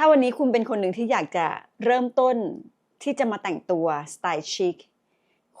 ถ้าวันนี้คุณเป็นคนหนึ่งที่อยากจะเริ่มต้นที่จะมาแต่งตัวสไตล์ชิค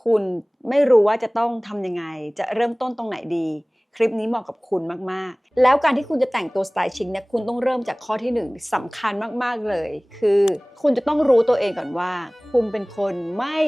คุณไม่รู้ว่าจะต้องทำยังไง จะเริ่มต้นตรงไหนดี คลิปนี้เหมาะกับคุณมากๆ แล้วการที่คุณจะแต่งตัวสไตล์ชิคเนี่ยคุณต้องเริ่มจากข้อที่หนึ่งสำคัญมากๆเลย คือคุณจะต้องรู้ตัวเองก่อนว่า คุณเป็นคนไม่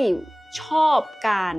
ชอบการ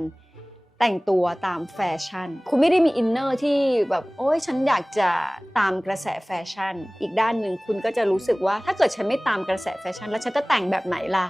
แต่งตัวตามแฟชั่น คุณไม่ได้มีอินเนอร์ที่แบบโอ๊ยฉันอยากจะตามกระแสแฟชั่น อีกด้านหนึ่งคุณก็จะรู้สึกว่าถ้าเกิดฉันไม่ตามกระแสแฟชั่น แล้วฉันจะแต่งแบบไหนล่ะ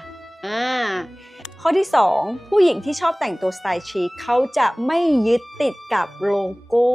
อ่าข้อที่ 2 ผู้หญิงที่ชอบแต่งตัวสไตล์ชิคเขาจะไม่ยึดติดกับโลโก้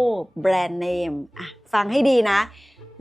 แบรนด์เนมอะฟังให้ดีนะ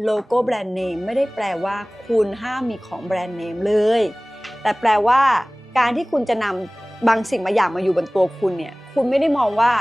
โลโก้แบรนด์เนมไม่ได้แปลว่าคุณห้ามมีของแบรนด์เนมเลย แต่แปลว่าการที่คุณจะนำ บางสิ่งบางอย่างมาอยู่บนตัวคุณเนี่ย คุณไม่ได้มองว่า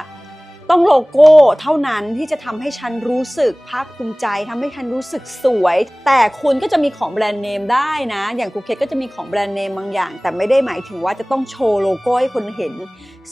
ต้องโลโก้เท่านั้นที่จะทำให้ฉันรู้สึกภาคภูมิใจทำให้ฉันรู้สึกสวย แต่คุณก็จะมีของแบรนด์เนมได้นะ อย่างครูเคสก็จะมีของแบรนด์เนมบางอย่าง แต่ไม่ได้หมายถึงว่าจะต้องโชว์โลโก้ให้คนเห็น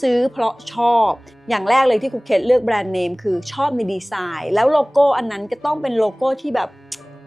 ซื้อเพราะชอบ อย่างแรกเลยที่ครูเคสเลือกแบรนด์เนมคือชอบในดีไซน์ แล้วโลโก้อันนั้นก็ต้องเป็นโลโก้ที่แบบ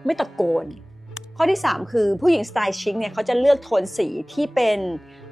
ไม่ตะโกน ข้อที่ 3 คือผู้หญิงสไตล์ชิคเนี่ยเขาจะเลือกโทนสีที่เป็น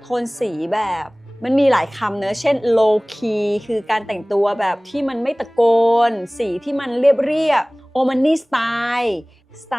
โทนสีแบบ มันมีหลายคำเนอะเช่น low key คือการแต่งตัวแบบที่มันไม่ตะโกน สีที่มันเรียบเรียบโอมันนี่สไตล์สไต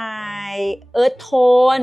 ล์เอิร์ธโทน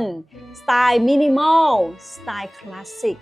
สไตล์มินิมอลสไตล์คลาสสิก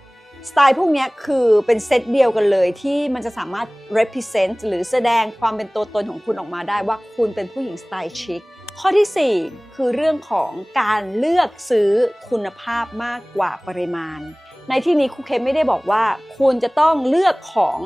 สไตล์พวกนี้คือเป็นเซตเดียวกันเลยที่มันจะสามารถ represent หรือแสดงความเป็นตัวตนของคุณออกมาได้ว่าคุณเป็นผู้หญิงสไตล์ชิคข้อที่ 4 คือเรื่องของการเลือกซื้อคุณภาพมากกว่าปริมาณ ในที่นี้ครูเคไม่ได้บอกว่าคุณจะต้องเลือกของ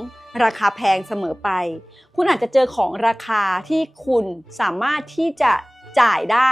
ราคาแพงเสมอไป คุณอาจจะเจอของราคาที่คุณสามารถที่จะจ่ายได้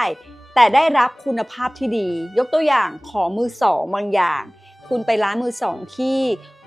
แต่ได้รับคุณภาพที่ดี ยกตัวอย่างของมือสองบางอย่าง คุณไปร้านมือสองที่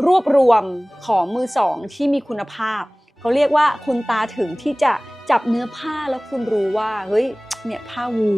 รวบรวมของมือสองที่มีคุณภาพ เขาเรียกว่าคุณตาถึงที่จะจับเนื้อผ้าแล้วคุณรู้ว่าเฮ้ยเนี่ยผ้าวู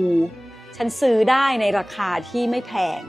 ฉันซื้อได้ในราคาที่ไม่แพง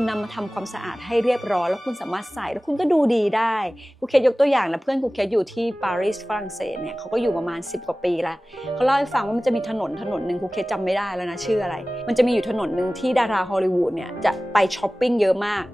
คุณนำมาทำความสะอาดให้เรียบร้อยแล้วคุณสามารถใส่แล้วคุณก็ดูดีได้ครูเคสยกตัวอย่างนะเพื่อนครูเคสอยู่ที่ปารีสฝรั่งเศสเนี่ยเขาก็อยู่ประมาณ 10 กว่าปีแล้วเขาเล่าให้ฟังว่ามันจะมีถนนถนนหนึ่งครูเคสจำไม่ได้แล้วนะชื่ออะไร มันจะมีอยู่ถนนหนึ่งที่ดาราฮอลลีวูดเนี่ยจะไปช้อปปิ้งเยอะมาก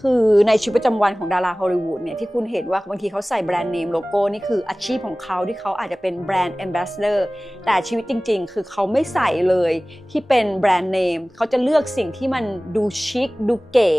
คือในชีวิตประจำวันของดาราฮอลลีวูดเนี่ยที่คุณเห็นว่าบางทีเขาใส่แบรนด์เนมโลโก้นี่คืออาชีพของเขาที่เขาอาจจะเป็นแบรนด์แอมบาสเดอร์แต่ชีวิตจริง ๆ คือเขาไม่ใส่เลยที่เป็นแบรนด์เนมเขาจะเลือกสิ่งที่มันดูชิคดูเก๋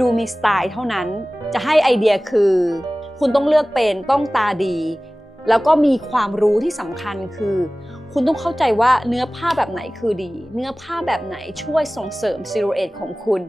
ดูมีสไตล์เท่านั้น จะให้ไอเดียคือ คุณต้องเลือกเป็นต้องตาดี แล้วก็มีความรู้ที่สำคัญคือ คุณต้องเข้าใจว่าเนื้อผ้าแบบไหนคือดี เนื้อผ้าแบบไหนช่วยส่งเสริมซิลูเอตของคุณ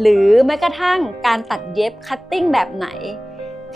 หรือแม้กระทั่งการตัดเย็บคัตติ้งแบบไหน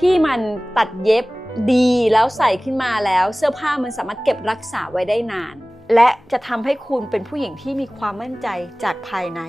ที่มันตัดเย็บดีแล้วใส่ขึ้นมาแล้ว เสื้อผ้ามันสามารถเก็บรักษาไว้ได้นาน และจะทำให้คุณเป็นผู้หญิงที่มีความมั่นใจจากภายใน